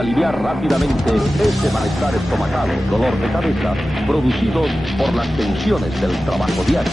aliviar rápidamente ese malestar estomacal, dolor de cabeza, producidos por las tensiones del trabajo diario.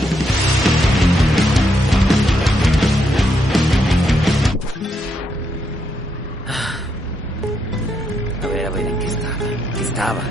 A ver, a ver, ¿en qué estaba? ¿En qué estaba?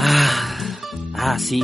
Ah, ah, sí.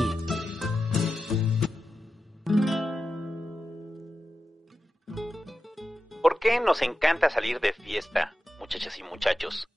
Nos encanta salir de fiesta, muchachas y muchachos?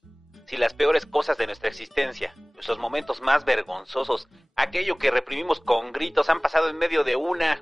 Si las peores cosas de nuestra existencia, nuestros momentos más vergonzosos, aquello que reprimimos con gritos, han pasado en medio de una.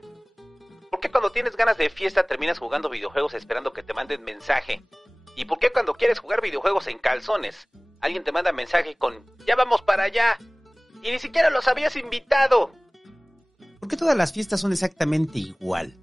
¿Por qué cuando tienes ganas de fiesta terminas jugando videojuegos esperando que te manden mensaje? ¿Y por qué cuando quieres jugar videojuegos en calzones, alguien te manda mensaje con ya vamos para allá? Y ni siquiera los habías invitado. ¿Por qué todas las fiestas son exactamente igual?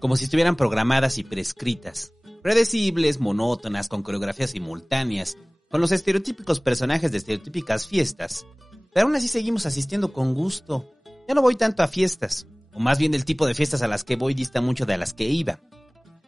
Como si estuvieran programadas y prescritas. Predecibles, monótonas, con coreografías simultáneas, con los estereotípicos personajes de estereotípicas fiestas. Pero aún así seguimos asistiendo con gusto. Ya no voy tanto a fiestas, o más bien el tipo de fiestas a las que voy dista mucho de las que iba.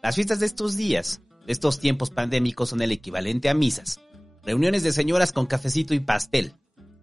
Las fiestas de estos días, de estos tiempos pandémicos, son el equivalente a misas. Reuniones de señoras con cafecito y pastel.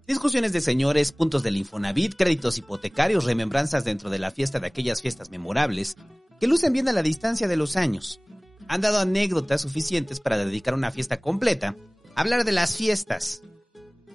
Discusiones de señores, puntos del Infonavit, créditos hipotecarios, remembranzas dentro de la fiesta de aquellas fiestas memorables, que lucen bien a la distancia de los años. Han dado anécdotas suficientes para dedicar una fiesta completa a hablar de las fiestas.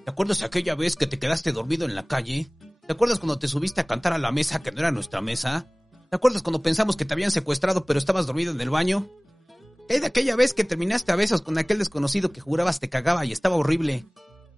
¿Te acuerdas aquella vez que te quedaste dormido en la calle? ¿Te acuerdas cuando te subiste a cantar a la mesa que no era nuestra mesa? ¿Te acuerdas cuando pensamos que te habían secuestrado pero estabas dormido en el baño? ¿Qué de aquella vez que terminaste a besos con aquel desconocido que jurabas te cagaba y estaba horrible?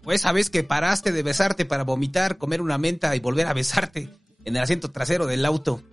¿O esa vez que paraste de besarte para vomitar, comer una menta y volver a besarte en el asiento trasero del auto?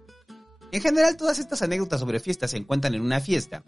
En general, todas estas anécdotas sobre fiestas se encuentran en una fiesta,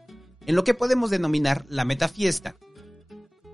en lo que podemos denominar la metafiesta.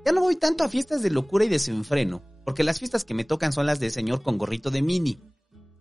Ya no voy tanto a fiestas de locura y desenfreno, porque las fiestas que me tocan son las de señor con gorrito de mini.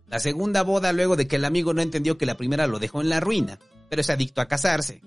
La segunda boda luego de que el amigo no entendió que la primera lo dejó en la ruina, pero es adicto a casarse.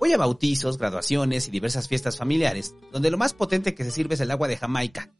Voy a bautizos, graduaciones y diversas fiestas familiares, donde lo más potente que se sirve es el agua de Jamaica.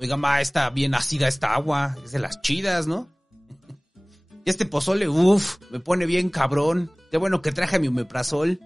Oiga, ma, está bien ácida esta agua, es de las chidas, ¿no? Y este pozole, uff, me pone bien cabrón. Qué bueno que traje mi omeprazol.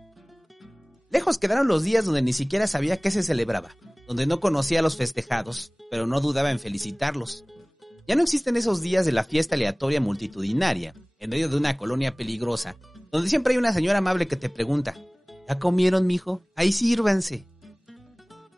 Lejos quedaron los días donde ni siquiera sabía qué se celebraba, donde no conocía a los festejados, pero no dudaba en felicitarlos. Ya no existen esos días de la fiesta aleatoria multitudinaria, en medio de una colonia peligrosa, donde siempre hay una señora amable que te pregunta, ¿ya comieron, mijo? Ahí sírvanse.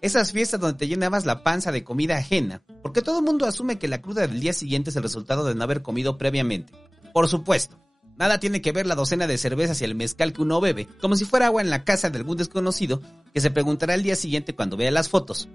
Esas fiestas donde te llenabas la panza de comida ajena, porque todo el mundo asume que la cruda del día siguiente es el resultado de no haber comido previamente. Por supuesto, nada tiene que ver la docena de cervezas y el mezcal que uno bebe, como si fuera agua en la casa de algún desconocido que se preguntará el día siguiente cuando vea las fotos.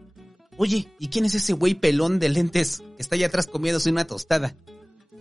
Oye, ¿y quién es ese güey pelón de lentes que está allá atrás comiéndose una tostada?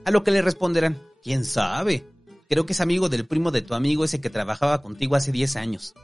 A lo que le responderán, ¿quién sabe? Creo que es amigo del primo de tu amigo ese que trabajaba contigo hace 10 años.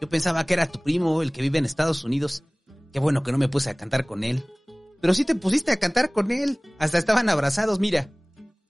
Yo pensaba que era tu primo, el que vive en Estados Unidos. Qué bueno que no me puse a cantar con él. Pero sí te pusiste a cantar con él. Hasta estaban abrazados, mira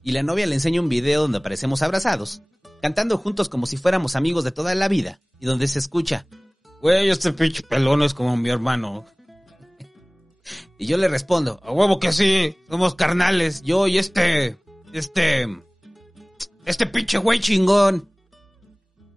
y la novia le enseña un video donde aparecemos abrazados, cantando juntos como si fuéramos amigos de toda la vida, y donde se escucha, güey, este pinche pelón es como mi hermano. y yo le respondo, a huevo que sí, somos carnales, yo y este, este, este pinche güey chingón.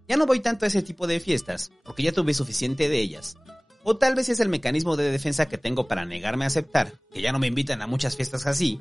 Ya no voy tanto a ese tipo de fiestas, porque ya tuve suficiente de ellas. O tal vez es el mecanismo de defensa que tengo para negarme a aceptar, que ya no me invitan a muchas fiestas así,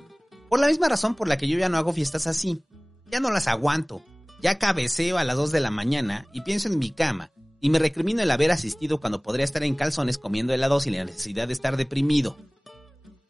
por la misma razón por la que yo ya no hago fiestas así. Ya no las aguanto. Ya cabeceo a las 2 de la mañana y pienso en mi cama. Y me recrimino el haber asistido cuando podría estar en calzones comiendo helados sin la necesidad de estar deprimido.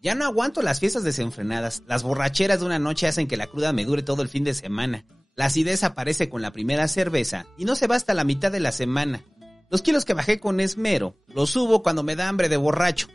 Ya no aguanto las fiestas desenfrenadas. Las borracheras de una noche hacen que la cruda me dure todo el fin de semana. La acidez aparece con la primera cerveza y no se va hasta la mitad de la semana. Los kilos que bajé con esmero los subo cuando me da hambre de borracho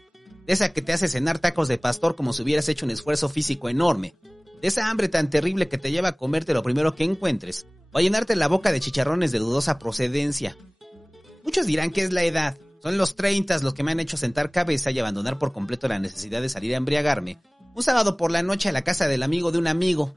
de esa que te hace cenar tacos de pastor como si hubieras hecho un esfuerzo físico enorme, de esa hambre tan terrible que te lleva a comerte lo primero que encuentres, o a llenarte la boca de chicharrones de dudosa procedencia. Muchos dirán que es la edad, son los 30 los que me han hecho sentar cabeza y abandonar por completo la necesidad de salir a embriagarme, un sábado por la noche a la casa del amigo de un amigo.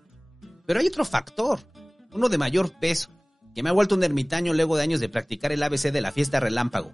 Pero hay otro factor, uno de mayor peso, que me ha vuelto un ermitaño luego de años de practicar el ABC de la fiesta relámpago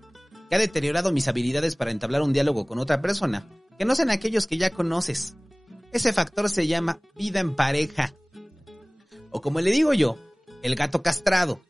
que ha deteriorado mis habilidades para entablar un diálogo con otra persona, que no sean aquellos que ya conoces. Ese factor se llama vida en pareja. O como le digo yo, el gato castrado.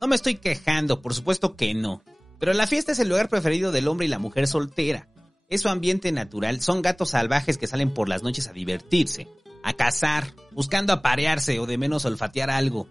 No me estoy quejando, por supuesto que no. Pero la fiesta es el lugar preferido del hombre y la mujer soltera. Es su ambiente natural, son gatos salvajes que salen por las noches a divertirse, a cazar, buscando aparearse o de menos olfatear algo.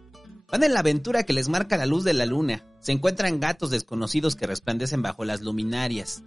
Van en la aventura que les marca la luz de la luna. Se encuentran gatos desconocidos que resplandecen bajo las luminarias.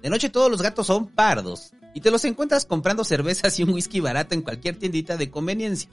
De noche todos los gatos son pardos y te los encuentras comprando cervezas y un whisky barato en cualquier tiendita de conveniencia.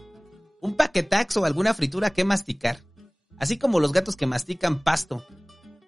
Un paquetax o alguna fritura que masticar. Así como los gatos que mastican pasto.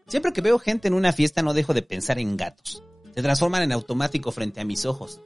Siempre que veo gente en una fiesta no dejo de pensar en gatos. Se transforman en automático frente a mis ojos.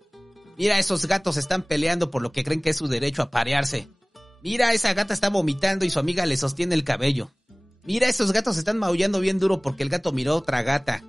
Mira, esos gatos están peleando por lo que creen que es su derecho a parearse. Mira, esa gata está vomitando y su amiga le sostiene el cabello. Mira, esos gatos están maullando bien duro porque el gato miró a otra gata.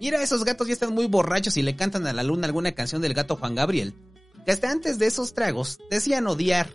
Mira, esos gatos ya están muy borrachos y le cantan a la luna alguna canción del gato Juan Gabriel, que hasta antes de esos tragos decían odiar.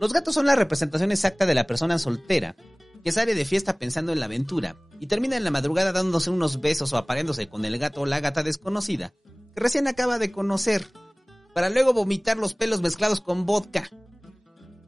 Los gatos son la representación exacta de la persona soltera, que sale de fiesta pensando en la aventura y termina en la madrugada dándose unos besos o apareándose con el gato o la gata desconocida, que recién acaba de conocer, para luego vomitar los pelos mezclados con vodka.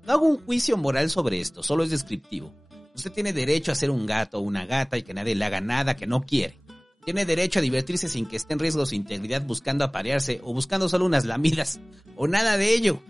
No hago un juicio moral sobre esto, solo es descriptivo. Usted tiene derecho a ser un gato o una gata y que nadie le haga nada que no quiere. Tiene derecho a divertirse sin que esté en riesgo su integridad buscando aparearse o buscando solo unas lamidas, o nada de ello.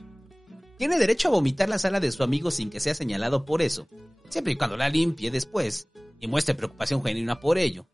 Tiene derecho a vomitar la sala de su amigo sin que sea señalado por eso, siempre y cuando la limpie después y muestre preocupación genuina por ello.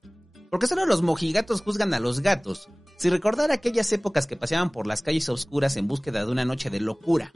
Porque solo los mojigatos juzgan a los gatos, si recordar aquellas épocas que paseaban por las calles oscuras en búsqueda de una noche de locura,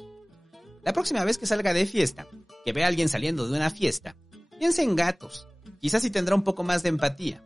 la próxima vez que salga de fiesta, que vea a alguien saliendo de una fiesta, piense en gatos. Quizás si tendrá un poco más de empatía.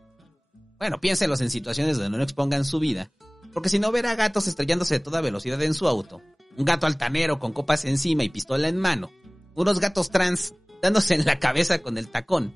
Bueno, piénselos en situaciones donde no expongan su vida, porque si no verá gatos estrellándose de toda velocidad en su auto, un gato altanero con copas encima y pistola en mano, unos gatos trans dándose en la cabeza con el tacón.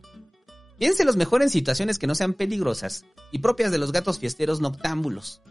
Piénselos mejor en situaciones que no sean peligrosas y propias de los gatos fiesteros noctámbulos.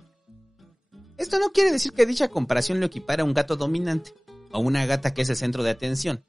Esto no quiere decir que dicha comparación lo equipara a un gato dominante o una gata que es el centro de atención.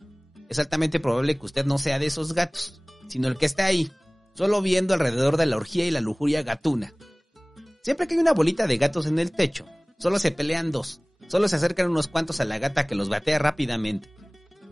Es altamente probable que usted no sea de esos gatos, sino el que está ahí, solo viendo alrededor de la orgía y la lujuria gatuna. Siempre que hay una bolita de gatos en el techo, solo se pelean dos, solo se acercan unos cuantos a la gata que los batea rápidamente.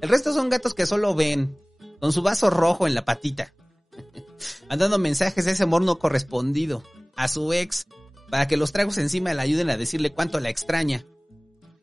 El resto son gatos que solo ven, con su vaso rojo en la patita, mandando mensajes de ese amor no correspondido a su ex para que los tragos encima le ayuden a decirle cuánto la extraña.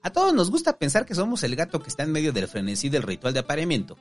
A todos nos gusta pensar que somos el gato que está en medio del frenesí del ritual de apareamiento,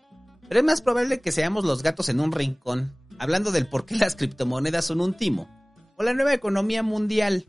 pero es más probable que seamos los gatos en un rincón, hablando del por qué las criptomonedas son un timo, o la nueva economía mundial.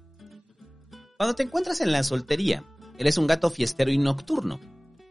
Cuando te encuentras en la soltería, eres un gato fiestero y nocturno,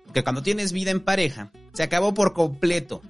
porque cuando tienes vida en pareja, se acabó por completo.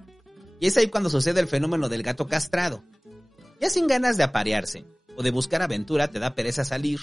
Y es ahí cuando sucede el fenómeno del gato castrado. Ya sin ganas de aparearse o de buscar aventura te da pereza salir,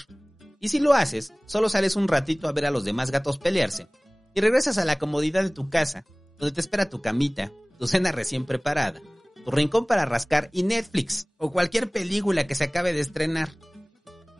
y si lo haces, solo sales un ratito a ver a los demás gatos pelearse y regresas a la comodidad de tu casa, donde te espera tu camita, tu cena recién preparada, tu rincón para rascar y Netflix o cualquier película que se acabe de estrenar.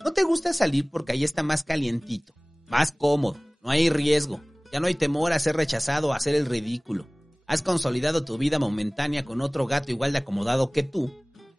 No te gusta salir porque ahí está más calientito, más cómodo, no hay riesgo, ya no hay temor a ser rechazado o a hacer el ridículo. Has consolidado tu vida momentánea con otro gato igual de acomodado que tú,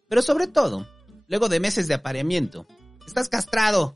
pero sobre todo, luego de meses de apareamiento, estás castrado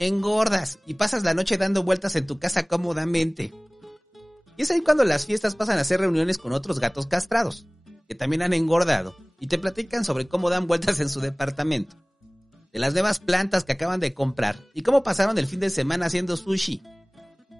engordas y pasas la noche dando vueltas en tu casa cómodamente. Y es ahí cuando las fiestas pasan a ser reuniones con otros gatos castrados, que también han engordado, y te platican sobre cómo dan vueltas en su departamento, de las nuevas plantas que acaban de comprar y cómo pasaron el fin de semana haciendo sushi.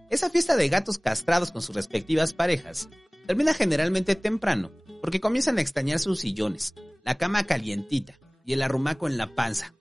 Esa fiesta de gatos castrados con sus respectivas parejas termina generalmente temprano, porque comienzan a extrañar sus sillones, la cama calientita y el arrumaco en la panza.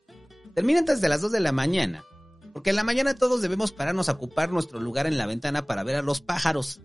Termina antes de las 2 de la mañana porque en la mañana todos debemos pararnos a ocupar nuestro lugar en la ventana para ver a los pájaros.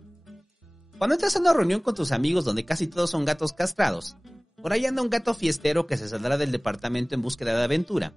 Cuando entras a una reunión con tus amigos donde casi todos son gatos castrados, por ahí anda un gato fiestero que se saldrá del departamento en búsqueda de aventura,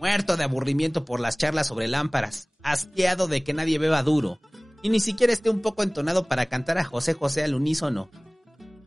muerto de aburrimiento por las charlas sobre lámparas, hastiado de que nadie beba duro, y ni siquiera esté un poco entonado para cantar a José José al unísono.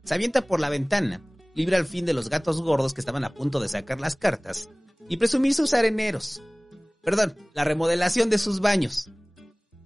Se avienta por la ventana, libre al fin de los gatos gordos que estaban a punto de sacar las cartas, y presumir sus areneros, perdón, la remodelación de sus baños.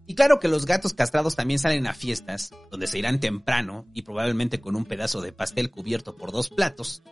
Y claro que los gatos castrados también salen a fiestas, donde se irán temprano y probablemente con un pedazo de pastel cubierto por dos platos.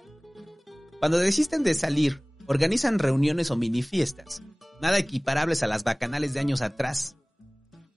Cuando desisten de salir, organizan reuniones o mini fiestas, nada equiparables a las bacanales de años atrás.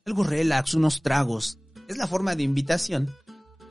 Algo relax, unos tragos, es la forma de invitación.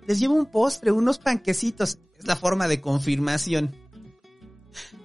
Les llevo un postre, unos panquecitos, es la forma de confirmación.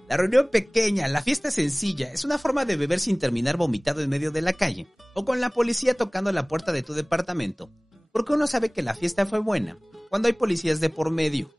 La reunión pequeña, la fiesta sencilla, es una forma de beber sin terminar vomitado en medio de la calle, o con la policía tocando la puerta de tu departamento, porque uno sabe que la fiesta fue buena, cuando hay policías de por medio.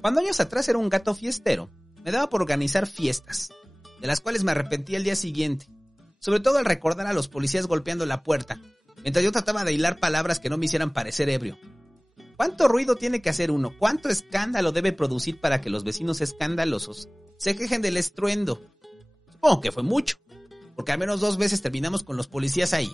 Cuando años atrás era un gato fiestero, me daba por organizar fiestas, de las cuales me arrepentí el día siguiente, sobre todo al recordar a los policías golpeando la puerta, mientras yo trataba de hilar palabras que no me hicieran parecer ebrio. ¿Cuánto ruido tiene que hacer uno? ¿Cuánto escándalo debe producir para que los vecinos escandalosos se quejen del estruendo? Supongo que fue mucho, porque al menos dos veces terminamos con los policías ahí.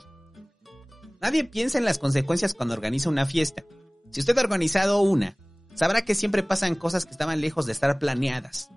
Nadie piensa en las consecuencias cuando organiza una fiesta. Si usted ha organizado una, sabrá que siempre pasan cosas que estaban lejos de estar planeadas.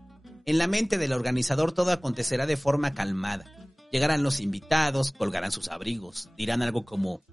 En la mente del organizador todo acontecerá de forma calmada. Llegarán los invitados, colgarán sus abrigos, dirán algo como,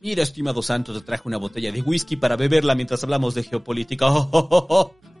Mira, estimado Santos, te traje una botella de whisky para beberla mientras hablamos de geopolítica.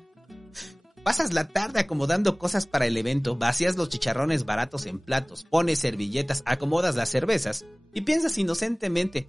Pasas la tarde acomodando cosas para el evento, vacías los chicharrones baratos en platos, pones servilletas, acomodas las cervezas y piensas inocentemente,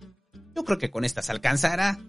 yo creo que con estas alcanzará.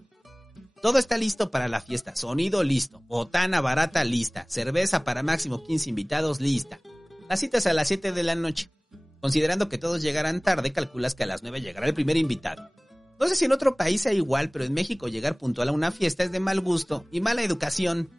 Todo está listo para la fiesta, sonido listo, botana barata lista, cerveza para máximo 15 invitados lista. La cita es a las 7 de la noche. Considerando que todos llegarán tarde, calculas que a las 9 llegará el primer invitado. No sé si en otro país sea igual, pero en México llegar puntual a una fiesta es de mal gusto y mala educación.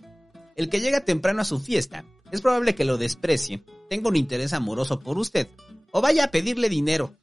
El que llega temprano a su fiesta es probable que lo desprecie, tenga un interés amoroso por usted o vaya a pedirle dinero.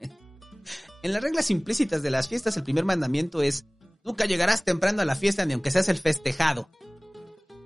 en las reglas implícitas de las fiestas el primer mandamiento es nunca llegarás temprano a la fiesta ni aunque seas el festejado.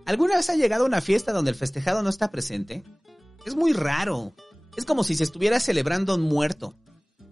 ¿Alguna vez ha llegado a una fiesta donde el festejado no está presente? Es muy raro. Es como si se estuviera celebrando un muerto.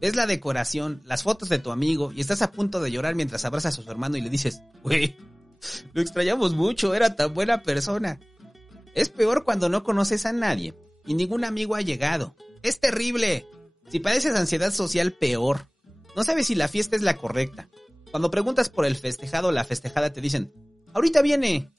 Ves la decoración, las fotos de tu amigo y estás a punto de llorar mientras abrazas a su hermano y le dices, güey, lo extrañamos mucho, era tan buena persona. Es peor cuando no conoces a nadie y ningún amigo ha llegado. Es terrible. Si padeces ansiedad social, peor. No sabes si la fiesta es la correcta. Cuando preguntas por el festejado o la festejada te dicen, ahorita viene.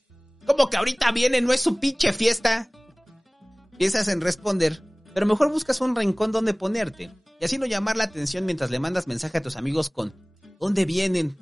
¿Cómo que ahorita viene? ¿No es su pinche fiesta? Piensas en responder, pero mejor buscas un rincón donde ponerte y así no llamar la atención mientras le mandas mensaje a tus amigos con ¿Dónde vienen?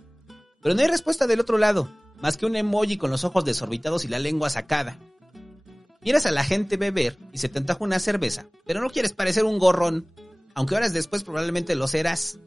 Pero no hay respuesta del otro lado, más que un emoji con los ojos desorbitados y la lengua sacada. Quieres a la gente beber y se te antoja una cerveza, pero no quieres parecer un gorrón, aunque horas después probablemente lo serás.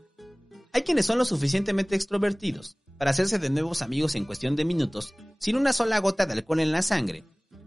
Hay quienes son lo suficientemente extrovertidos para hacerse de nuevos amigos en cuestión de minutos, sin una sola gota de alcohol en la sangre.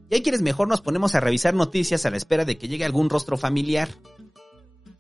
Y hay quienes mejor nos ponemos a revisar noticias a la espera de que llegue algún rostro familiar.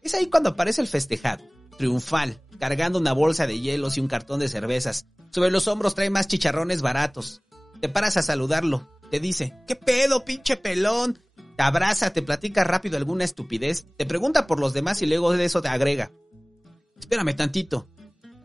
Es ahí cuando aparece el festejado, triunfal, cargando una bolsa de hielos y un cartón de cervezas. Sobre los hombros trae más chicharrones baratos. Te paras a saludarlo. Te dice, ¿qué pedo, pinche pelón? Te abraza, te platica rápido alguna estupidez, te pregunta por los demás y luego de eso te agrega. Espérame tantito.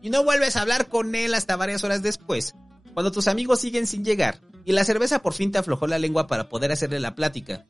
Y no vuelves a hablar con él hasta varias horas después, cuando tus amigos siguen sin llegar y la cerveza por fin te aflojó la lengua para poder hacerle la plática.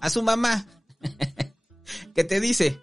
A su mamá, que te dice,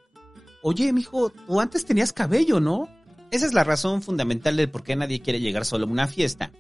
oye, mijo, tú antes tenías cabello, ¿no? Esa es la razón fundamental del por qué nadie quiere llegar solo a una fiesta.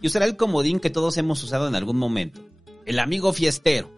Y usará el comodín que todos hemos usado en algún momento. El amigo fiestero.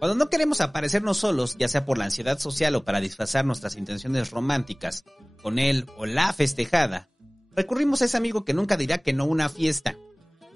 Cuando no queremos aparecernos solos, ya sea por la ansiedad social o para disfrazar nuestras intenciones románticas, con él o la festejada, recurrimos a ese amigo que nunca dirá que no una fiesta.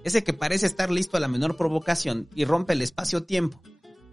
Ese que parece estar listo a la menor provocación y rompe el espacio-tiempo.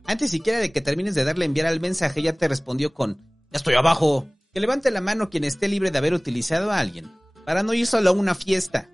Antes siquiera de que termines de darle enviar al mensaje, ya te respondió con ya estoy abajo. Que levante la mano quien esté libre de haber utilizado a alguien, para no ir solo a una fiesta.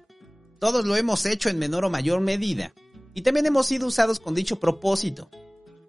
Todos lo hemos hecho en menor o mayor medida, y también hemos sido usados con dicho propósito.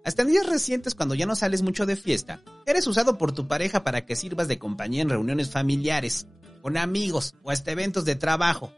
Hasta en días recientes, cuando ya no sales mucho de fiesta, eres usado por tu pareja para que sirvas de compañía en reuniones familiares, con amigos o hasta eventos de trabajo.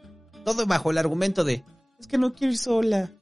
Todo bajo el argumento de, es que no quiero ir sola,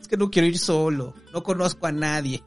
es que no quiero ir solo, no conozco a nadie,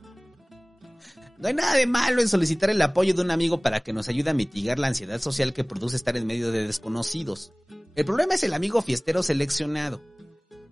no hay nada de malo en solicitar el apoyo de un amigo para que nos ayude a mitigar la ansiedad social que produce estar en medio de desconocidos. El problema es el amigo fiestero seleccionado.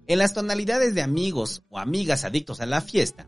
En las tonalidades de amigos o amigas adictos a la fiesta,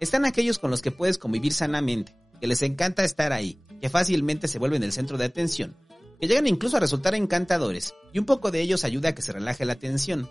están aquellos con los que puedes convivir sanamente, que les encanta estar ahí, que fácilmente se vuelven el centro de atención, que llegan incluso a resultar encantadores, y un poco de ellos ayuda a que se relaje la tensión.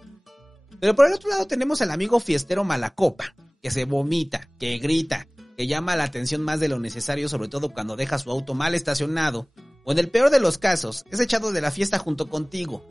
Pero por el otro lado tenemos al amigo fiestero malacopa, que se vomita, que grita, que llama la atención más de lo necesario, sobre todo cuando deja su auto mal estacionado, o en el peor de los casos, es echado de la fiesta junto contigo.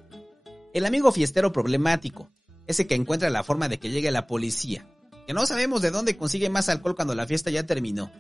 El amigo fiestero problemático, ese que encuentra la forma de que llegue la policía, que no sabemos de dónde consigue más alcohol cuando la fiesta ya terminó.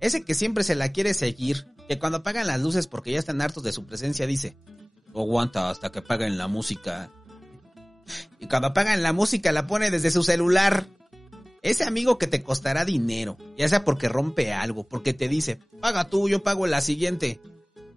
Ese que siempre se la quiere seguir, que cuando apagan las luces porque ya están hartos de su presencia dice, aguanta hasta que apaguen la música. Y cuando apagan la música la pone desde su celular. Ese amigo que te costará dinero, ya sea porque rompe algo, porque te dice, paga tú, yo pago la siguiente.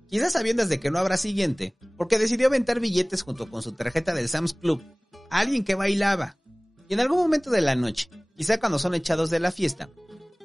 Quizás sabiendas de que no habrá siguiente, porque decidió aventar billetes junto con su tarjeta del Sam's Club a alguien que bailaba. Y en algún momento de la noche, quizá cuando son echados de la fiesta,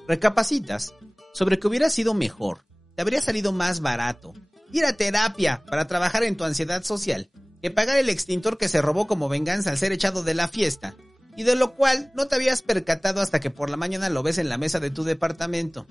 recapacitas sobre que hubiera sido mejor, te habría salido más barato ir a terapia para trabajar en tu ansiedad social que pagar el extintor que se robó como venganza al ser echado de la fiesta, y de lo cual no te habías percatado hasta que por la mañana lo ves en la mesa de tu departamento.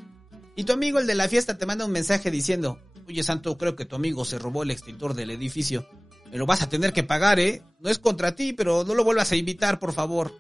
Y tu amigo el de la fiesta te manda un mensaje diciendo, oye Santo, creo que tu amigo se robó el extintor del edificio. Me lo vas a tener que pagar, ¿eh? No es contra ti, pero no lo vuelvas a invitar, por favor.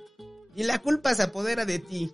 Y la culpa se apodera de ti.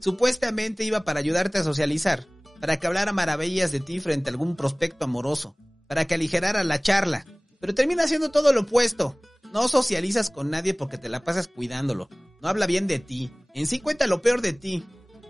Supuestamente iba para ayudarte a socializar, para que hablara maravillas de ti frente a algún prospecto amoroso, para que aligerara la charla, pero termina haciendo todo lo opuesto. No socializas con nadie porque te la pasas cuidándolo. No habla bien de ti. En sí cuenta lo peor de ti.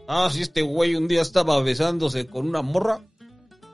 Ah, si este güey un día estaba besándose con una morra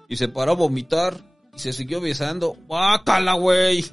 y se paró a vomitar y se siguió besando. ¡Bácala, güey!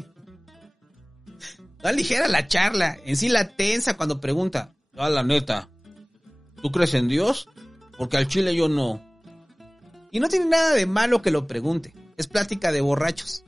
No aligera la charla. En sí la tensa cuando pregunta. Ah, la neta. ¿Tú crees en Dios? Porque al chile yo no. Y no tiene nada de malo que lo pregunte es plática de borrachos.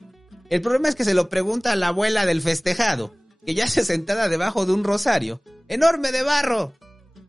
El problema es que se lo pregunta a la abuela del festejado, que ya se sentada debajo de un rosario, enorme de barro.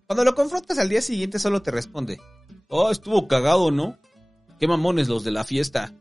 Cuando lo confrontas al día siguiente solo te responde, oh, estuvo cagado, ¿no? Qué mamones los de la fiesta.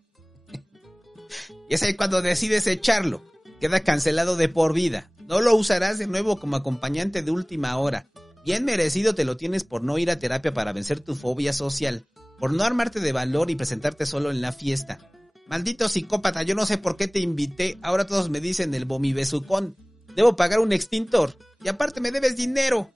y es ahí cuando decides echarlo. Queda cancelado de por vida. No lo usarás de nuevo como acompañante de última hora. Bien merecido te lo tienes por no ir a terapia para vencer tu fobia social, por no armarte de valor y presentarte solo en la fiesta. Maldito psicópata, yo no sé por qué te invité. Ahora todos me dicen el bomibesucón. Debo pagar un extintor. Y aparte me debes dinero.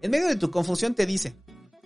En medio de tu confusión te dice.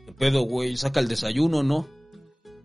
¿Qué pedo, güey? Saca el desayuno, ¿no?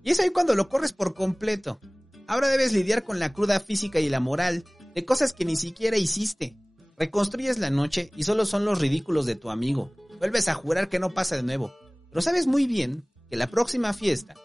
Y es ahí cuando lo corres por completo. Ahora debes lidiar con la cruda física y la moral de cosas que ni siquiera hiciste. Reconstruyes la noche y solo son los ridículos de tu amigo. Vuelves a jurar que no pasa de nuevo. Pero sabes muy bien que la próxima fiesta,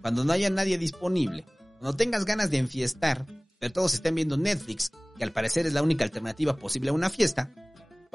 cuando no haya nadie disponible, cuando tengas ganas de enfiestar, pero todos estén viendo Netflix, que al parecer es la única alternativa posible a una fiesta,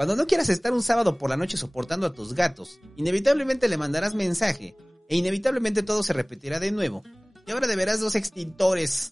cuando no quieras estar un sábado por la noche soportando a tus gatos, inevitablemente le mandarás mensaje e inevitablemente todo se repetirá de nuevo. Y ahora deberás dos extintores.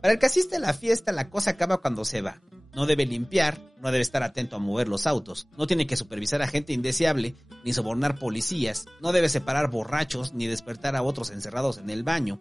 Para el que asiste a la fiesta, la cosa acaba cuando se va. No debe limpiar, no debe estar atento a mover los autos, no tiene que supervisar a gente indeseable, ni sobornar policías, no debe separar borrachos, ni despertar a otros encerrados en el baño,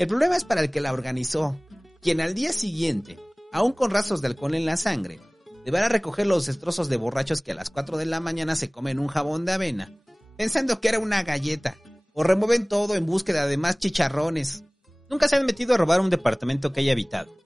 el problema es para el que la organizó, quien al día siguiente, aún con rastros de alcohol en la sangre, deberá recoger los destrozos de borrachos que a las 4 de la mañana se comen un jabón de avena, pensando que era una galleta, o remueven todo en búsqueda de más chicharrones. Nunca se han metido a robar un departamento que haya habitado,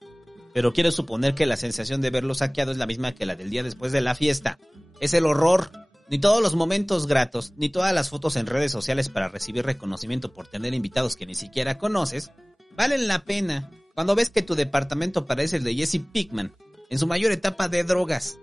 pero quiero suponer que la sensación de verlo saqueado es la misma que la del día después de la fiesta. Es el horror, ni todos los momentos gratos, ni todas las fotos en redes sociales para recibir reconocimiento por tener invitados que ni siquiera conoces, valen la pena cuando ves que tu departamento parece el de Jesse Pickman, en su mayor etapa de drogas.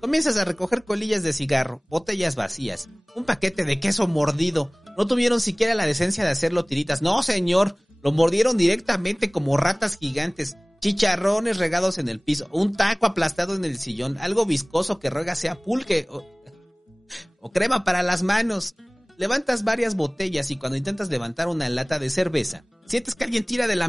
Comienzas a recoger colillas de cigarro, botellas vacías, un paquete de queso mordido. No tuvieron siquiera la decencia de hacerlo tiritas. No, señor, lo mordieron directamente como ratas gigantes. Chicharrones regados en el piso, un taco aplastado en el sillón, algo viscoso que ruega sea pulque o crema para las manos. Levantas varias botellas y cuando intentas levantar una lata de cerveza, sientes que alguien tira de la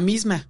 misma.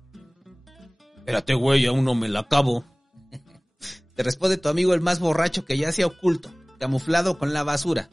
Espérate, güey, aún no me la acabo. Te responde tu amigo el más borracho que ya se ha oculto, camuflado con la basura.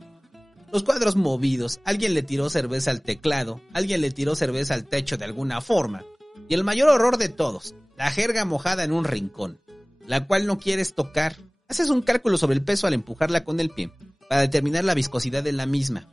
Los cuadros movidos, alguien le tiró cerveza al teclado, alguien le tiró cerveza al techo de alguna forma. Y el mayor horror de todos, la jerga mojada en un rincón, la cual no quieres tocar. Haces un cálculo sobre el peso al empujarla con el pie para determinar la viscosidad de la misma.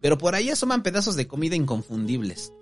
Pero por ahí asoman pedazos de comida inconfundibles.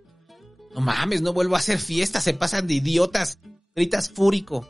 No mames, no vuelvo a hacer fiesta, se pasan de idiotas. Gritas fúrico.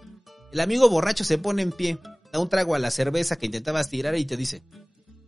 El amigo borracho se pone en pie, da un trago a la cerveza que intentabas tirar y te dice: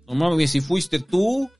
No mames, si fuiste tú.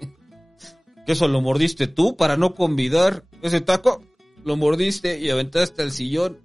¿Que eso lo mordiste tú para no convidar? Ese taco lo mordiste y aventaste al sillón.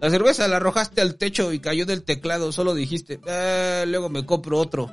La cerveza la arrojaste al techo y cayó del teclado. Solo dijiste, ah, luego me compro otro.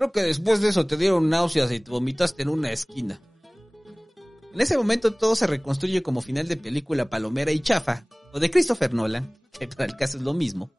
Creo que después de eso te dieron náuseas y te vomitaste en una esquina. En ese momento todo se reconstruye como final de película palomera y chafa, o de Christopher Nolan, que para el caso es lo mismo,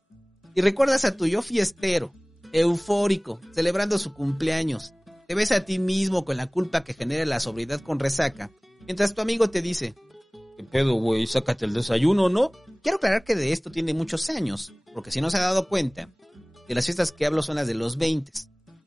y recuerdas a tu yo fiestero, eufórico, celebrando su cumpleaños. Te ves a ti mismo con la culpa que genera la sobriedad con resaca, mientras tu amigo te dice, ¿Qué pedo, güey? Sácate el desayuno, ¿no? quiero aclarar que de esto tiene muchos años, porque si no se ha dado cuenta, que las fiestas que hablo son las de los 20.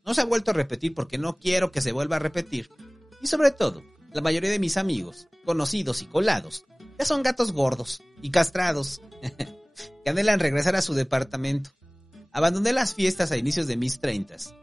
No se ha vuelto a repetir porque no quiero que se vuelva a repetir. Y sobre todo, la mayoría de mis amigos, conocidos y colados, ya son gatos gordos y castrados, que anhelan regresar a su departamento. Abandoné las fiestas a inicios de mis treintas,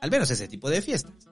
al menos ese tipo de fiestas.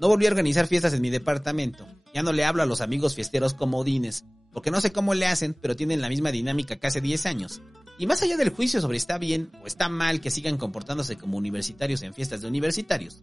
No volví a organizar fiestas en mi departamento. Ya no le hablo a los amigos fiesteros comodines, porque no sé cómo le hacen, pero tienen la misma dinámica que hace 10 años. Y más allá del juicio sobre está bien o está mal que sigan comportándose como universitarios en fiestas de universitarios,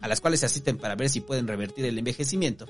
a las cuales asisten para ver si pueden revertir el envejecimiento,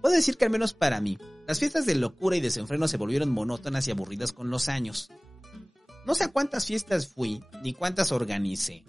puedo decir que al menos para mí, las fiestas de locura y desenfreno se volvieron monótonas y aburridas con los años. No sé a cuántas fiestas fui, ni cuántas organicé.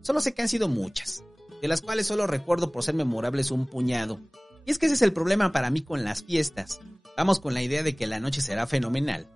Solo sé que han sido muchas, de las cuales solo recuerdo por ser memorables un puñado. Y es que ese es el problema para mí con las fiestas. Vamos con la idea de que la noche será fenomenal,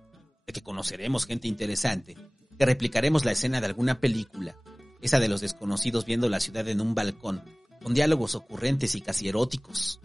de que conoceremos gente interesante, que replicaremos la escena de alguna película, esa de los desconocidos viendo la ciudad en un balcón, con diálogos ocurrentes y casi eróticos.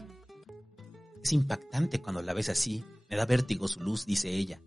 Es impactante cuando la ves así, me da vértigo su luz, dice ella.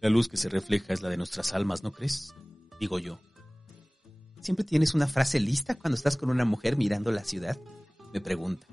La luz que se refleja es la de nuestras almas, ¿no crees? Digo yo. ¿Siempre tienes una frase lista cuando estás con una mujer mirando la ciudad? Me pregunta.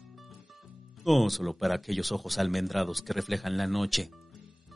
No, solo para aquellos ojos almendrados que reflejan la noche.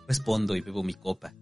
Respondo y bebo mi copa.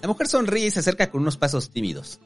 La mujer sonríe y se acerca con unos pasos tímidos.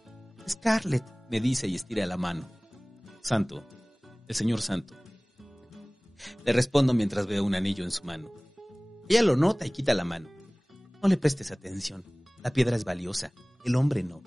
Scarlett, me dice y estira la mano. Santo, el señor Santo. Le respondo mientras veo un anillo en su mano. Ella lo nota y quita la mano. No le prestes atención. La piedra es valiosa, el hombre no.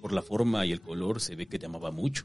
Por la forma y el color se ve que te amaba mucho.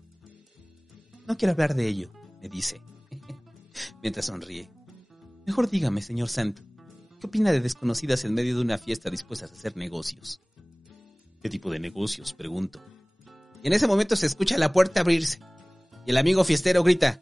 No quiero hablar de ello, me dice, mientras sonríe. Mejor dígame, señor Santo, ¿qué opina de desconocidas en medio de una fiesta dispuestas a hacer negocios? ¿Qué tipo de negocios? Pregunto. Y en ese momento se escucha la puerta abrirse. Y el amigo fiestero grita,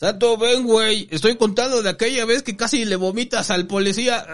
Santo, ven, güey. Estoy contando de aquella vez que casi le vomitas al policía.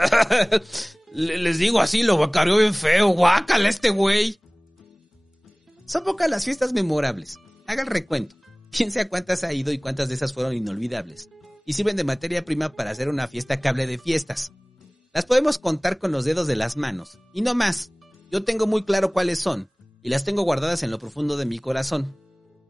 Les digo así, lo guacareó bien feo. Guácala este güey. Son pocas las fiestas memorables. Haga el recuento. Piense a cuántas ha ido y cuántas de esas fueron inolvidables. Y sirven de materia prima para hacer una fiesta cable de fiestas. Las podemos contar con los dedos de las manos. Y no más. Yo tengo muy claro cuáles son. Y las tengo guardadas en lo profundo de mi corazón.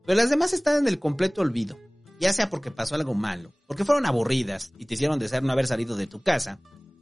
Pero las demás están en el completo olvido. Ya sea porque pasó algo malo, porque fueron aburridas y te hicieron desear no haber salido de tu casa.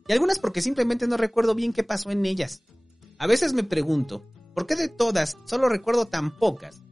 Y algunas porque simplemente no recuerdo bien qué pasó en ellas. A veces me pregunto, ¿por qué de todas solo recuerdo tan pocas?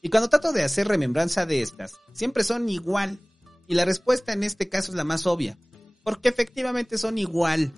Y cuando trato de hacer remembranza de estas, siempre son igual. Y la respuesta en este caso es la más obvia. Porque efectivamente son igual.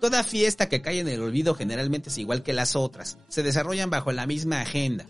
Toda fiesta que cae en el olvido generalmente es igual que las otras. Se desarrollan bajo la misma agenda.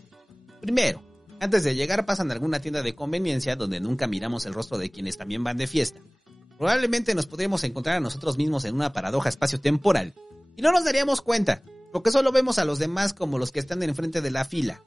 Primero, antes de llegar pasan a alguna tienda de conveniencia donde nunca miramos el rostro de quienes también van de fiesta. Probablemente nos podríamos encontrar a nosotros mismos en una paradoja espacio-temporal. Y no nos daríamos cuenta, porque solo vemos a los demás como los que están enfrente de la fila.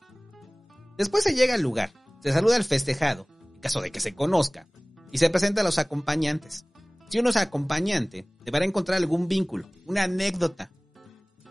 Después se llega al lugar, se saluda al festejado, en caso de que se conozca, y se presenta a los acompañantes. Si uno es acompañante, deberá encontrar algún vínculo, una anécdota,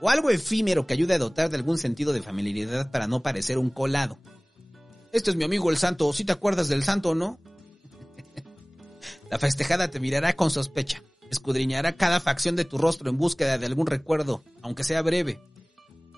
o algo efímero que ayude a dotar de algún sentido de familiaridad para no parecer un colado. Este es mi amigo el santo, si te acuerdas del santo, ¿no? La festejada te mirará con sospecha, escudriñará cada facción de tu rostro en búsqueda de algún recuerdo, aunque sea breve.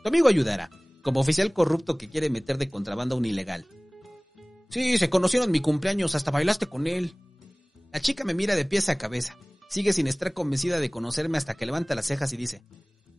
Tu amigo ayudará, como oficial corrupto que quiere meter de contrabando a un ilegal. Sí, se conocieron mi cumpleaños, hasta bailaste con él. La chica me mira de pies a cabeza. Sigue sin estar convencida de conocerme hasta que levanta las cejas y dice,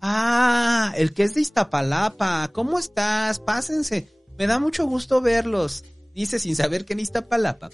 Ah, el que es de Iztapalapa. ¿Cómo estás? Pásense. Me da mucho gusto verlos. Dice sin saber que en Iztapalapa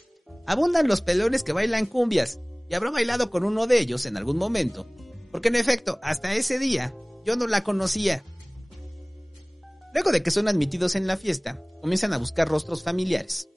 abundan los pelones que bailan cumbias y habrá bailado con uno de ellos en algún momento. Porque en efecto, hasta ese día yo no la conocía. Luego de que son admitidos en la fiesta, comienzan a buscar rostros familiares.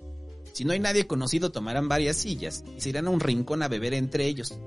Si no hay nadie conocido, tomarán varias sillas y se irán a un rincón a beber entre ellos.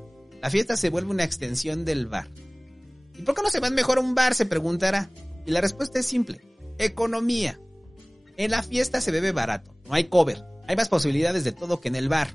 La fiesta se vuelve una extensión del bar. ¿Y por qué no se van mejor a un bar? se preguntará. Y la respuesta es simple. Economía. En la fiesta se bebe barato, no hay cover, hay más posibilidades de todo que en el bar.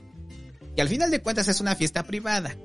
Y al final de cuentas es una fiesta privada.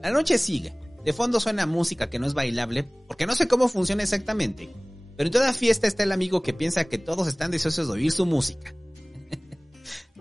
La noche sigue. De fondo suena música que no es bailable, porque no sé cómo funciona exactamente. Pero en toda fiesta está el amigo que piensa que todos están deseosos de oír su música.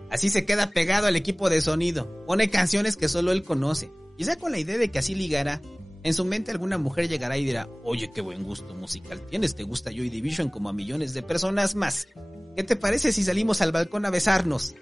Así se queda pegado al equipo de sonido. Pone canciones que solo él conoce. Quizá con la idea de que así ligará. En su mente alguna mujer llegará y dirá, oye, qué buen gusto musical tienes, te gusta Joy Division como a millones de personas más. ¿Qué te parece si salimos al balcón a besarnos?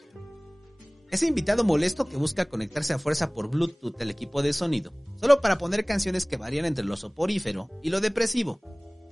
Ese invitado molesto que busca conectarse a fuerza por Bluetooth al equipo de sonido, solo para poner canciones que varían entre lo soporífero y lo depresivo.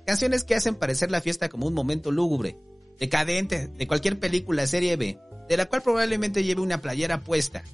Canciones que hacen parecer la fiesta como un momento lúgubre, decadente, de cualquier película serie B, de la cual probablemente lleve una playera puesta.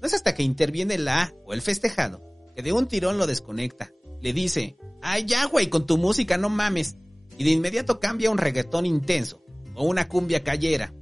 No es hasta que interviene la A o el festejado, que de un tirón lo desconecta. Le dice, ay ya güey, con tu música no mames. Y de inmediato cambia un reggaetón intenso, o una cumbia callera,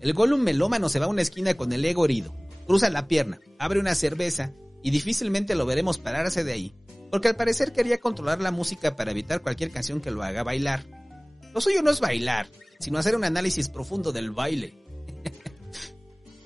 el Gollum melómano se va a una esquina con el ego herido, cruza la pierna, abre una cerveza y difícilmente lo veremos pararse de ahí, porque al parecer quería controlar la música para evitar cualquier canción que lo haga bailar. Lo suyo no es bailar, sino hacer un análisis profundo del baile.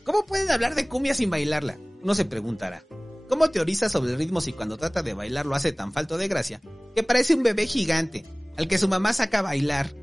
¿Cómo pueden hablar de cumbia sin bailarla? Uno se preguntará. ¿Cómo teoriza sobre el ritmo si cuando trata de bailar lo hace tan falto de gracia que parece un bebé gigante al que su mamá saca a bailar?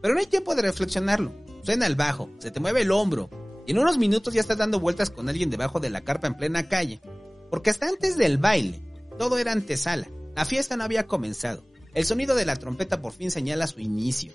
Pero no hay tiempo de reflexionarlo suena el bajo, se te mueve el hombro, y en unos minutos ya estás dando vueltas con alguien debajo de la carpa en plena calle. Porque hasta antes del baile, todo era antesala. La fiesta no había comenzado. El sonido de la trompeta por fin señala su inicio.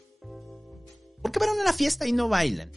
¿Por qué van a una fiesta y no bailan?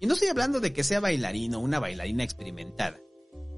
Y no estoy hablando de que sea bailarino o una bailarina experimentada,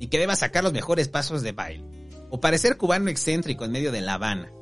ni que deba sacar los mejores pasos de baile, o parecer cubano excéntrico en medio de La Habana.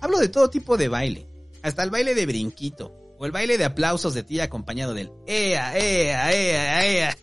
Hablo de todo tipo de baile, hasta el baile de brinquito, o el baile de aplausos de ti acompañado del ¡Ea, ea, ea, ea!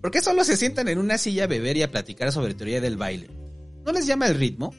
¿Por qué solo se sientan en una silla a beber y a platicar sobre teoría del baile? ¿No les llama el ritmo?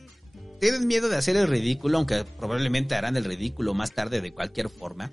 ¿Tienen miedo de hacer el ridículo, aunque probablemente harán el ridículo más tarde de cualquier forma?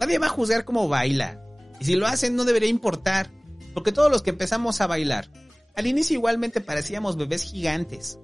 Nadie va a juzgar cómo baila. Y si lo hacen no debería importar, porque todos los que empezamos a bailar, al inicio igualmente parecíamos bebés gigantes.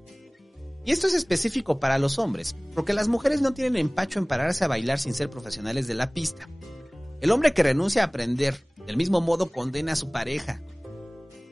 Y esto es específico para los hombres, porque las mujeres no tienen empacho en pararse a bailar sin ser profesionales de la pista. El hombre que renuncia a aprender, del mismo modo condena a su pareja.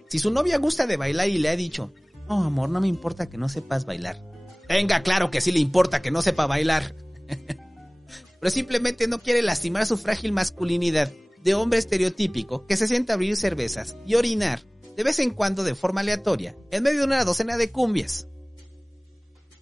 Si su novia gusta de bailar y le ha dicho, no amor, no me importa que no sepas bailar. Venga, claro que sí le importa que no sepa bailar. Pero simplemente no quiere lastimar su frágil masculinidad de hombre estereotípico que se sienta a abrir cervezas y orinar de vez en cuando de forma aleatoria en medio de una docena de cumbias.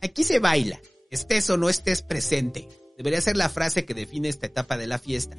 Aquí se baila, estés o no estés presente. Debería ser la frase que define esta etapa de la fiesta.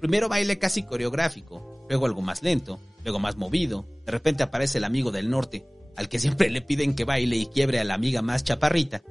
Primero baile casi coreográfico, luego algo más lento, luego más movido, de repente aparece el amigo del norte, al que siempre le piden que baile y quiebre a la amiga más chaparrita.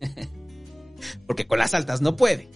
Porque con las altas no puede.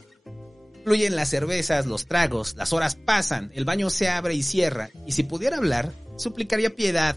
Fluyen las cervezas, los tragos, las horas pasan, el baño se abre y cierra, y si pudiera hablar, suplicaría piedad,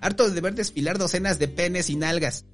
harto de ver desfilar docenas de penes y nalgas,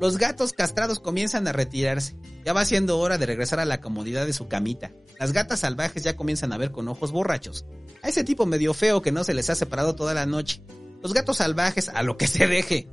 los gatos castrados comienzan a retirarse. Ya va siendo hora de regresar a la comodidad de su camita. Las gatas salvajes ya comienzan a ver con ojos borrachos. A ese tipo medio feo que no se les ha separado toda la noche. Los gatos salvajes a lo que se deje.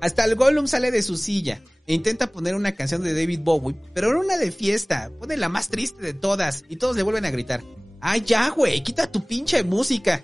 Hasta el Gollum sale de su silla e intenta poner una canción de David Bowie, pero no una de fiesta. Pone la más triste de todas y todos le vuelven a gritar. ¡Ay, ya, güey! ¡Quita tu pinche música!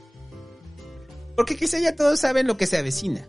Porque quizá ya todos saben lo que se avecina.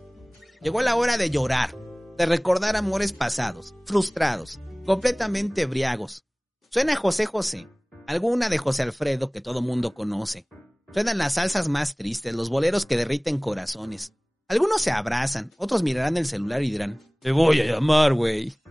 Llegó la hora de llorar de recordar amores pasados, frustrados, completamente briagos. Suena José José, alguna de José Alfredo que todo mundo conoce. Suenan las salsas más tristes, los boleros que derriten corazones. Algunos se abrazan, otros mirarán el celular y dirán, te voy a llamar, güey.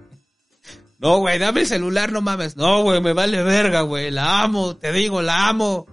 No, güey, dame el celular, no mames. No, güey, me vale verga, güey. La amo, te digo, la amo.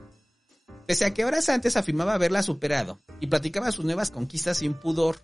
Pese a que horas antes afirmaba haberla superado y platicaba sus nuevas conquistas sin pudor,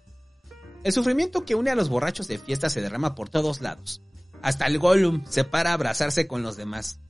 el sufrimiento que une a los borrachos de fiesta se derrama por todos lados. Hasta el Gollum se para a abrazarse con los demás.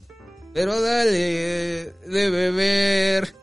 Pero dale, de beber.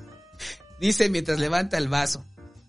Dice mientras levanta el vaso.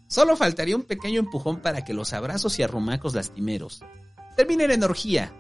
Solo faltaría un pequeño empujón para que los abrazos y arrumacos lastimeros terminen en orgía.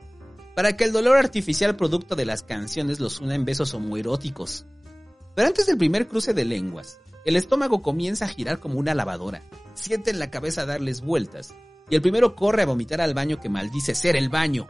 Para que el dolor artificial producto de las canciones los una en besos homoeróticos. Pero antes del primer cruce de lenguas, el estómago comienza a girar como una lavadora. Sienten la cabeza darles vueltas. Y el primero corre a vomitar al baño que maldice ser el baño.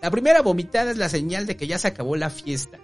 La primera vomitada es la señal de que ya se acabó la fiesta.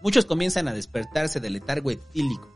Muchos comienzan a despertarse del letargo etílico.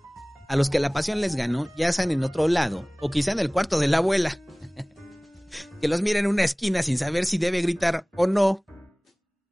A los que la pasión les ganó, ya sean en otro lado, o quizá en el cuarto de la abuela. que los mire en una esquina sin saber si debe gritar o no.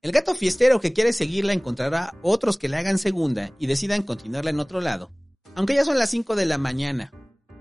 El gato fiestero que quiere seguirla encontrará otros que le hagan segunda y decidan continuarla en otro lado. Aunque ya son las 5 de la mañana.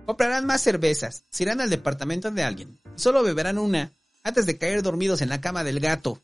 Comprarán más cervezas, se irán al departamento de alguien y solo beberán una antes de caer dormidos en la cama del gato.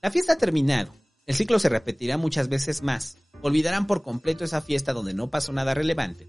La fiesta ha terminado. El ciclo se repetirá muchas veces más. Olvidarán por completo esa fiesta donde no pasó nada relevante.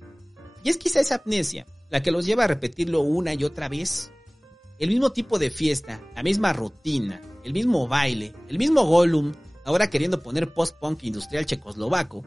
Y es quizá esa amnesia la que los lleva a repetirlo una y otra vez. El mismo tipo de fiesta, la misma rutina, el mismo baile, el mismo Gollum, ahora queriendo poner post-punk industrial checoslovaco,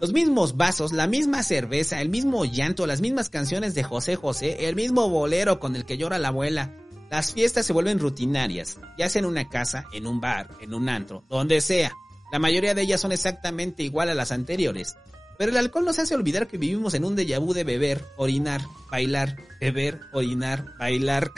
los mismos vasos, la misma cerveza, el mismo llanto, las mismas canciones de José José, el mismo bolero con el que llora la abuela. Las fiestas se vuelven rutinarias, ya sea en una casa, en un bar, en un antro, donde sea. La mayoría de ellas son exactamente igual a las anteriores. Pero el alcohol nos hace olvidar que vivimos en un déjà vu de beber, orinar, bailar, beber, orinar, bailar.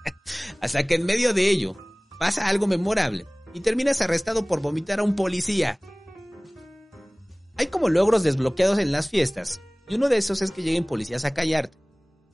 Hasta que en medio de ello pasa algo memorable y terminas arrestado por vomitar a un policía. Hay como logros desbloqueados en las fiestas, y uno de esos es que lleguen policías a callarte.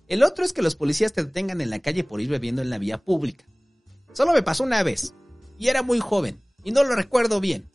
El otro es que los policías te detengan en la calle por ir bebiendo en la vía pública. Solo me pasó una vez, y era muy joven, y no lo recuerdo bien.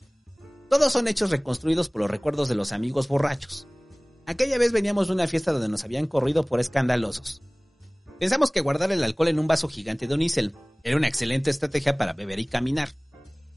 Todos son hechos reconstruidos por los recuerdos de los amigos borrachos. Aquella vez veníamos de una fiesta donde nos habían corrido por escandalosos. Pensamos que guardar el alcohol en un vaso gigante de unicel era una excelente estrategia para beber y caminar.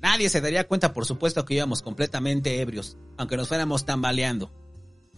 Nadie se daría cuenta, por supuesto, que íbamos completamente ebrios, aunque nos fuéramos tambaleando.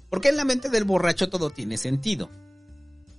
Porque en la mente del borracho todo tiene sentido.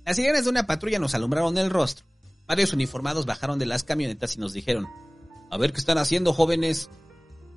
Las sirenas de una patrulla nos alumbraron el rostro. Varios uniformados bajaron de las camionetas y nos dijeron, a ver qué están haciendo, jóvenes.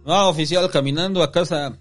Ah, oficial, caminando a casa.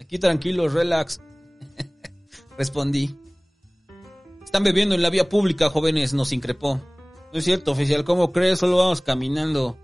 Aquí tranquilos, relax. Respondí. Están bebiendo en la vía pública, jóvenes, nos increpó. No es cierto, oficial, ¿cómo crees? Solo vamos caminando.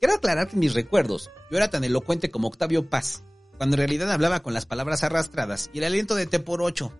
Quiero aclarar mis recuerdos yo era tan elocuente como Octavio Paz, cuando en realidad hablaba con las palabras arrastradas y el aliento de té por ocho.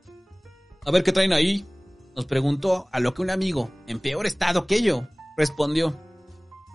A ver qué traen ahí, nos preguntó, a lo que un amigo, en peor estado que yo, respondió.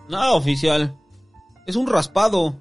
No, oficial, es un raspado.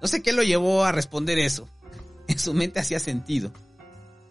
No sé qué lo llevó a responder eso. En su mente hacía sentido.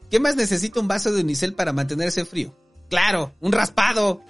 ¿Qué más necesita un vaso de unicel para mantenerse frío? Claro, un raspado.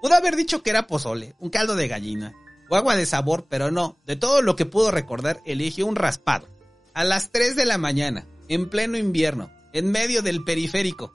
Pudo haber dicho que era pozole, un caldo de gallina, o agua de sabor, pero no, de todo lo que pudo recordar, eligió un raspado. A las 3 de la mañana, en pleno invierno, en medio del periférico.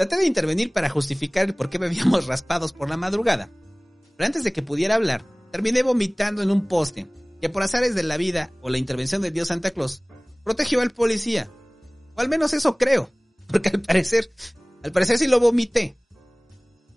Traté de intervenir para justificar el por qué bebíamos raspados por la madrugada. Pero antes de que pudiera hablar, terminé vomitando en un poste, que por azares de la vida o la intervención de Dios Santa Claus, protegió al policía. O al menos eso creo, porque al parecer, al parecer sí lo vomité.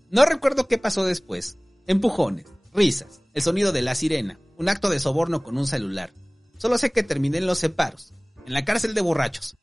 No recuerdo qué pasó después. Empujones, risas, el sonido de la sirena, un acto de soborno con un celular. Solo sé que terminé en los separos, en la cárcel de borrachos.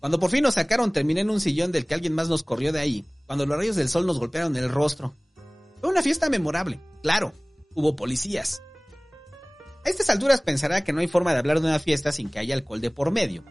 Cuando por fin nos sacaron, terminé en un sillón del que alguien más nos corrió de ahí, cuando los rayos del sol nos golpearon el rostro. Fue una fiesta memorable, claro, hubo policías. A estas alturas pensará que no hay forma de hablar de una fiesta sin que haya alcohol de por medio.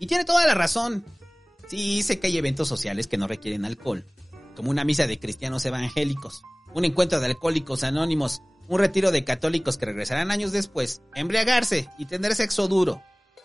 Y tiene toda la razón. Sí, sé que hay eventos sociales que no requieren alcohol, como una misa de cristianos evangélicos, un encuentro de alcohólicos anónimos, un retiro de católicos que regresarán años después, embriagarse y tener sexo duro,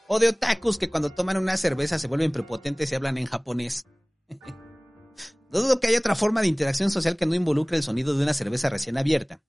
o de otakus que cuando toman una cerveza se vuelven prepotentes y hablan en japonés. no dudo que haya otra forma de interacción social que no involucre el sonido de una cerveza recién abierta,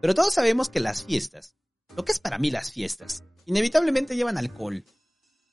pero todos sabemos que las fiestas, lo que es para mí las fiestas, inevitablemente llevan alcohol.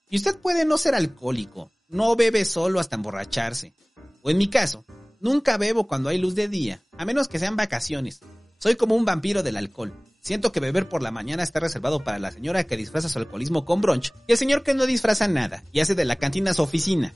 Y usted puede no ser alcohólico, no bebe solo hasta emborracharse, o en mi caso, Nunca bebo cuando hay luz de día, a menos que sean vacaciones. Soy como un vampiro del alcohol. Siento que beber por la mañana está reservado para la señora que disfraza su alcoholismo con brunch y el señor que no disfraza nada y hace de la cantina su oficina.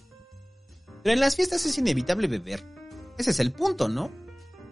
Pero en las fiestas es inevitable beber. Ese es el punto, ¿no?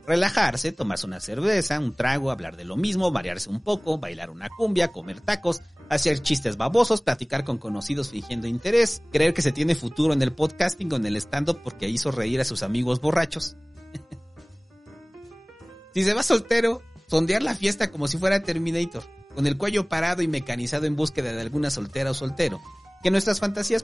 Relajarse, tomarse una cerveza, un trago, hablar de lo mismo, variarse un poco, bailar una cumbia, comer tacos, hacer chistes babosos, platicar con conocidos fingiendo interés, creer que se tiene futuro en el podcasting o en el stand-up porque hizo reír a sus amigos borrachos. si se va soltero, sondear la fiesta como si fuera Terminator, con el cuello parado y mecanizado en búsqueda de alguna soltera o soltero, que nuestras fantasías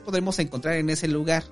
podremos encontrar en ese lugar.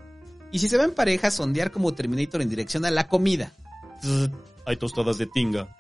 Y si se va en pareja, sondear como Terminator en dirección a la comida, hay tostadas de tinga.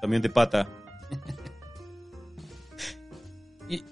También de pata. y,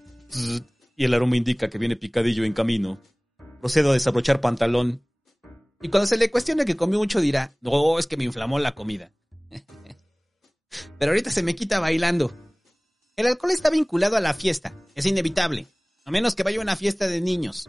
y el aroma indica que viene picadillo en camino. Procedo a desabrochar pantalón. Y cuando se le cuestione que comió mucho dirá, no, es que me inflamó la comida. Pero ahorita se me quita bailando. El alcohol está vinculado a la fiesta, es inevitable, a menos que vaya a una fiesta de niños.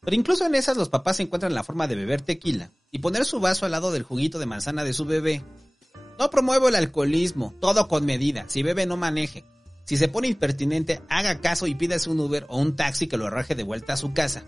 Pero incluso en esas los papás encuentran la forma de beber tequila y poner su vaso al lado del juguito de manzana de su bebé. No promuevo el alcoholismo, todo con medida. Si bebe no maneje. Si se pone impertinente, haga caso y pídase un Uber o un taxi que lo arroje de vuelta a su casa.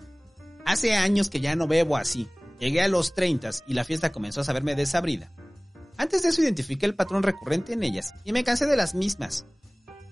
Hace años que ya no bebo así. Llegué a los 30 y la fiesta comenzó a saberme desabrida. Antes de eso identifiqué el patrón recurrente en ellas y me cansé de las mismas.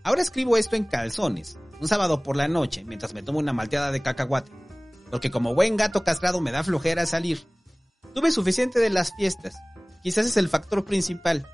Ahora escribo esto en calzones, un sábado por la noche, mientras me tomo una malteada de cacahuate porque como buen gato castrado me da flojera salir. Tuve suficiente de las fiestas. Quizás es el factor principal.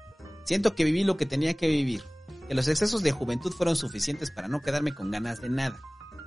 Siento que viví lo que tenía que vivir. Que los excesos de juventud fueron suficientes para no quedarme con ganas de nada.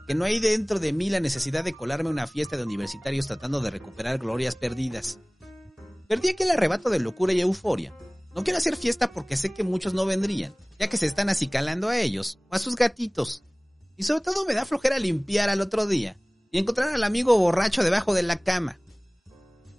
Que no hay dentro de mí la necesidad de colarme una fiesta de universitarios tratando de recuperar glorias perdidas. Perdí aquel arrebato de locura y euforia. No quiero hacer fiesta porque sé que muchos no vendrían, ya que se están acicalando a ellos o a sus gatitos. Y sobre todo me da flojera limpiar al otro día y encontrar al amigo borracho debajo de la cama.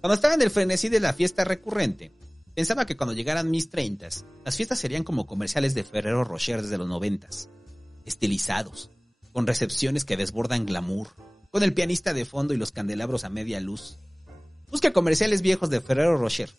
Cuando estaba en el frenesí de la fiesta recurrente, pensaba que cuando llegaran mis treintas, las fiestas serían como comerciales de Ferrero Rocher desde los noventas, estilizados, con recepciones que desbordan glamour, con el pianista de fondo y los candelabros a media luz. Busca comerciales viejos de Ferrero Rocher.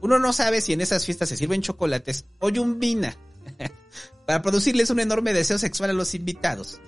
Uno no sabe si en esas fiestas se sirven chocolates o yumbina, para producirles un enorme deseo sexual a los invitados,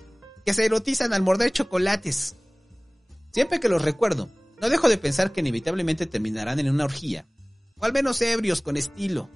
que se erotizan al morder chocolates, Siempre que los recuerdo, no dejo de pensar que inevitablemente terminarán en una orgía, o al menos ebrios con estilo.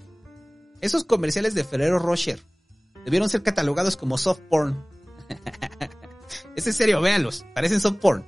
Esos comerciales de Ferrero Rocher debieron ser catalogados como soft porn. es en serio, véanlos, parecen soft porn.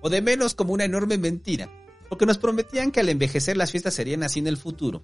O de menos como una enorme mentira, porque nos prometían que al envejecer las fiestas serían así en el futuro.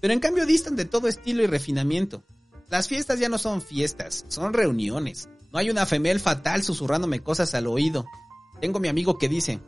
Pero en cambio distan de todo estilo y refinamiento. Las fiestas ya no son fiestas, son reuniones. No hay una femel fatal susurrándome cosas al oído, tengo mi amigo que dice,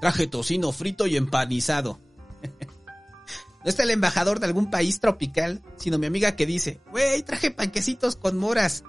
traje tocino frito y empanizado. no está el embajador de algún país tropical, sino mi amiga que dice, güey, traje panquecitos con moras.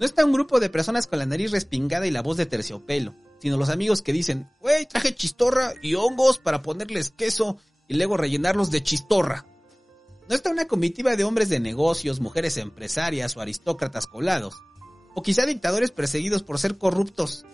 No está un grupo de personas con la nariz respingada y la voz de terciopelo, sino los amigos que dicen, güey, traje chistorra y hongos para ponerles queso y luego rellenarlos de chistorra. No está una comitiva de hombres de negocios, mujeres empresarias o aristócratas colados, o quizá dictadores perseguidos por ser corruptos,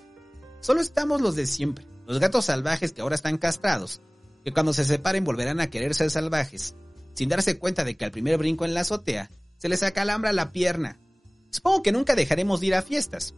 Solo estamos los de siempre, los gatos salvajes que ahora están castrados, que cuando se separen volverán a querer ser salvajes, sin darse cuenta de que al primer brinco en la azotea se les acalambra la pierna. Supongo que nunca dejaremos de ir a fiestas.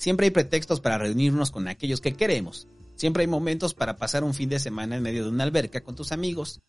Siempre hay pretextos para reunirnos con aquellos que queremos. Siempre hay momentos para pasar un fin de semana en medio de una alberca con tus amigos,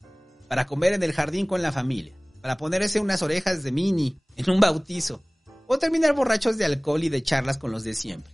para comer en el jardín con la familia, para ponerse unas orejas de mini en un bautizo, o terminar borrachos de alcohol y de charlas con los de siempre.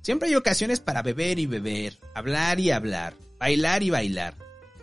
Siempre hay ocasiones para beber y beber, hablar y hablar, bailar y bailar,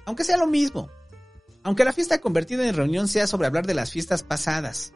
aunque sea lo mismo. Aunque la fiesta convertida en reunión sea sobre hablar de las fiestas pasadas.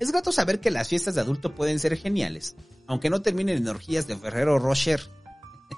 Es grato saber que las fiestas de adulto pueden ser geniales, aunque no terminen en orgías de Ferrero Rocher.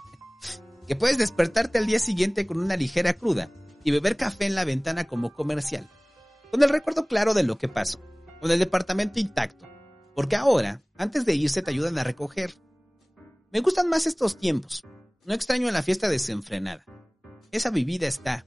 que puedes despertarte al día siguiente con una ligera cruda y beber café en la ventana como comercial, con el recuerdo claro de lo que pasó, con el departamento intacto, porque ahora, antes de irse, te ayudan a recoger me gustan más estos tiempos. No extraño la fiesta desenfrenada. Esa vivida está.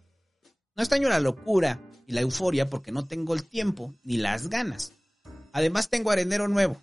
No extraño la locura y la euforia porque no tengo el tiempo ni las ganas. Además tengo arenero nuevo.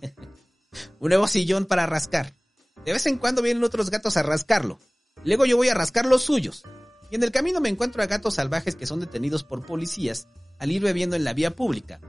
Un nuevo sillón para rascar. De vez en cuando vienen otros gatos a rascarlo. Luego yo voy a rascar los suyos. Y en el camino me encuentro a gatos salvajes que son detenidos por policías al ir bebiendo en la vía pública.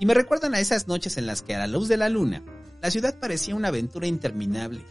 Y me recuerdan a esas noches en las que a la luz de la luna la ciudad parecía una aventura interminable.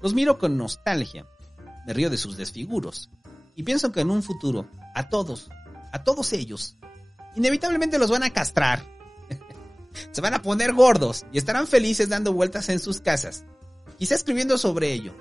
Los miro con nostalgia, me río de sus desfiguros y pienso que en un futuro, a todos, a todos ellos, inevitablemente los van a castrar. Se van a poner gordos y estarán felices dando vueltas en sus casas, quizá escribiendo sobre ello,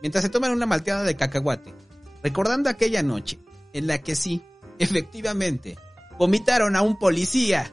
mientras se toman una malteada de cacahuate, recordando aquella noche en la que sí, efectivamente, vomitaron a un policía.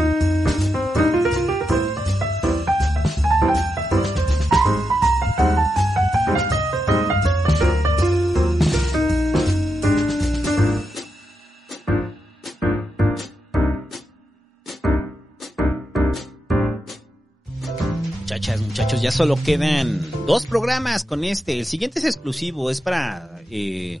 Muchachos, ya solo quedan dos programas con este. El siguiente es exclusivo, es para, eh,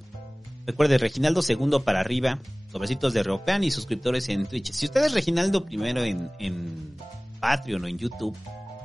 recuerde, Reginaldo segundo para arriba, sobrecitos de Ropean y suscriptores en Twitch. Si usted es Reginaldo primero en, en Patreon o en YouTube,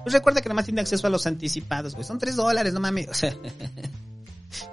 pues recuerda que nada más tiene acceso a los anticipados, güey. Son tres dólares, no mames.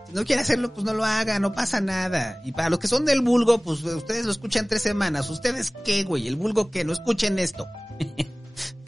Si no quiere hacerlo, pues no lo haga, no pasa nada. Y para los que son del vulgo, pues ustedes lo escuchan tres semanas. ¿Ustedes qué, güey? El vulgo que no escuchen esto.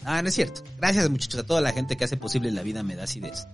ah, no es cierto. Gracias, muchachos, a toda la gente que hace posible la vida me da acidez.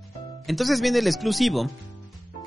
Entonces viene el exclusivo.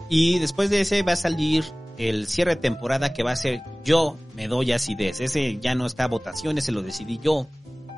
Y después de ese va a salir el cierre de temporada que va a ser Yo me doy acidez. Ese ya no está a votación, ese lo decidí yo.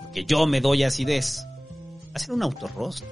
Porque yo me doy acidez. Va a ser un autorrostro.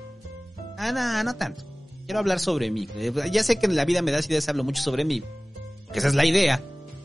Ah, no, no tanto. Quiero hablar sobre mí. Eh, Ya sé que en la vida me da acidez, hablo mucho sobre mí. Que esa es la idea.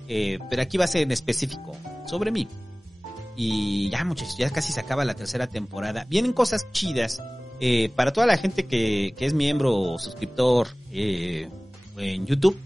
Eh, pero aquí va a ser en específico sobre mí. Y ya, muchachos, ya casi se acaba la tercera temporada. Vienen cosas chidas. eh, para toda la gente que, que es miembro o suscriptor eh, en YouTube,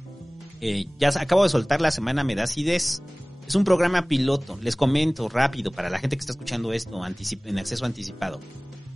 eh, ya acabo de soltar la semana Me da acidez. Es un programa piloto. Les comento rápido para la gente que está escuchando esto en acceso anticipado.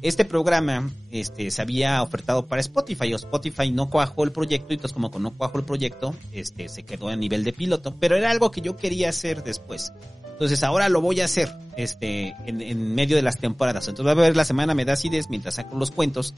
Este programa este, se había ofertado para Spotify o Spotify no cuajó el proyecto y entonces como no cuajó el proyecto, este, se quedó a nivel de piloto, pero era algo que yo quería hacer después. Entonces ahora lo voy a hacer este, en, medio de las temporadas. Entonces va a haber la semana me mientras saco los cuentos,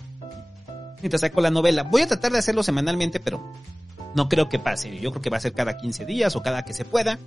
mientras saco la novela. Voy a tratar de hacerlo semanalmente, pero no creo que pase. Yo creo que va a ser cada 15 días o cada que se pueda.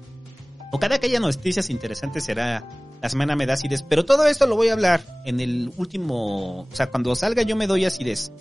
O cada que haya noticias interesantes será la semana me. Pero todo esto lo voy a hablar en el último... O sea, cuando salga yo me doy acidez.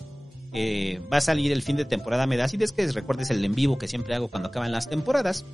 Eh, va a salir el fin de temporada me que recuerdes el en vivo que siempre hago cuando acaban las temporadas.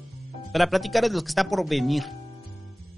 Para platicar de lo que está por venir.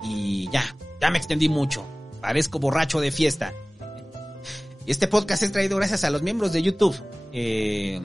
Y ya, ya me extendí mucho. Parezco borracho de fiesta. Este podcast es traído gracias a los miembros de YouTube. Eh,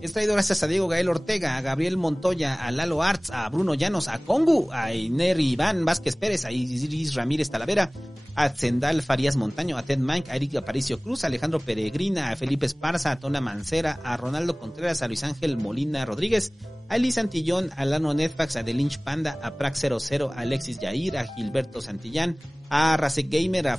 es traído gracias a Diego Gael Ortega, a Gabriel Montoya, a Lalo Arts, a Bruno Llanos, a Congu, a Iner Iván Vázquez Pérez, a Iris Ramírez Talavera, a Zendal Farías Montaño, a Ted Mike, a Eric Aparicio Cruz, a Alejandro Peregrina, a Felipe Esparza, a Tona Mancera, a Ronaldo Contreras, a Luis Ángel Molina Rodríguez, a Elis Antillón, a Lano Netfax, a The Lynch Panda, a Prax00, a Alexis Yair, a Gilberto Santillán, a Rasek Gamer, a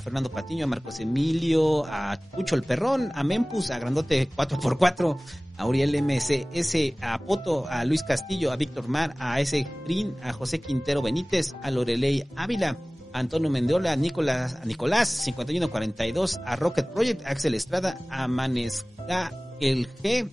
Fernando Patiño, a Marcos Emilio, a Pucho el Perrón, a Mempus, a Grandote 4x4, a Uriel MCS, a Poto, a Luis Castillo, a Víctor Mar, a S. Green, a José Quintero Benítez, a Lorelei Ávila, Antonio Mendeola, a Nicolás, a Nicolás 5142, a Rocket Project, a Axel Estrada, a Manesca El G,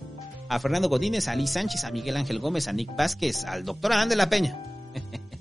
a Fernando Godínez, a Ali Sánchez, a Miguel Ángel Gómez, a Nick Vázquez, al doctor Adán de la Peña.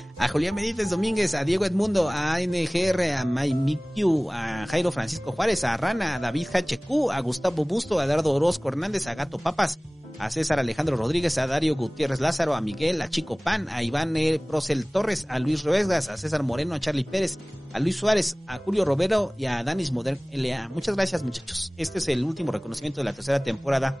A Julián Benítez Domínguez, a Diego Edmundo, a ANGR, a Maimikiu, a Jairo Francisco Juárez, a Rana, a David HQ, a Gustavo Busto, a Dardo Orozco Hernández, a Gato Papas, a César Alejandro Rodríguez, a Dario Gutiérrez Lázaro, a Miguel, a Chico Pan, a Iván E. Procel Torres, a Luis Ruegas, a César Moreno, a Charlie Pérez, a Luis Suárez, a Julio Robero y a Danis Modern LA. Muchas gracias muchachos. Este es el último reconocimiento de la tercera temporada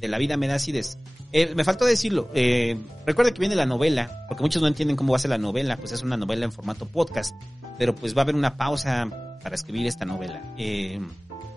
de La Vida Me da acidez. Eh, me faltó decirlo, eh, recuerda que viene la novela, porque muchos no entienden cómo va a ser la novela, pues es una novela en formato podcast, pero pues va a haber una pausa para escribir esta novela. Eh,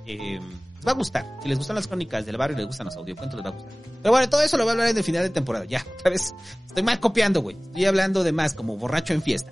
eh, les va a gustar. Si les gustan las crónicas del barrio y les gustan los audiocuentos, les va a gustar. Pero bueno, todo eso lo voy a hablar en el final de temporada. Ya, otra vez. Estoy mal copiando, güey. Estoy hablando de más, como borracho en fiesta.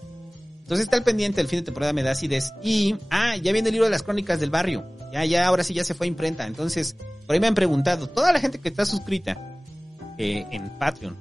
Entonces está al pendiente, el fin de temporada me da acidez. Y, ah, ya viene el libro de las crónicas del barrio. Ya, ya, ahora sí ya se fue a imprenta. Entonces, por ahí me han preguntado, toda la gente que está suscrita eh, en Patreon,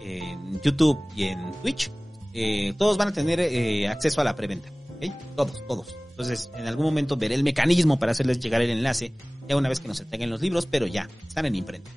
en YouTube y en Twitch, eh, todos van a tener eh, acceso a la preventa. ¿ok? Todos, todos. Entonces, en algún momento veré el mecanismo para hacerles llegar el enlace, ya una vez que nos entreguen los libros, pero ya, están en imprenta.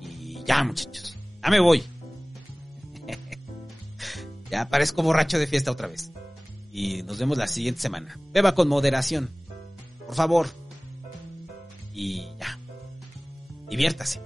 Y ya, muchachos, ya me voy. ya parezco borracho de fiesta otra vez. Y nos vemos la siguiente semana. Beba con moderación, por favor. Y ya. Diviértase.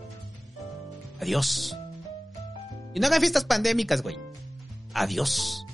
Adiós. Y no hagan fiestas pandémicas, güey. Adiós.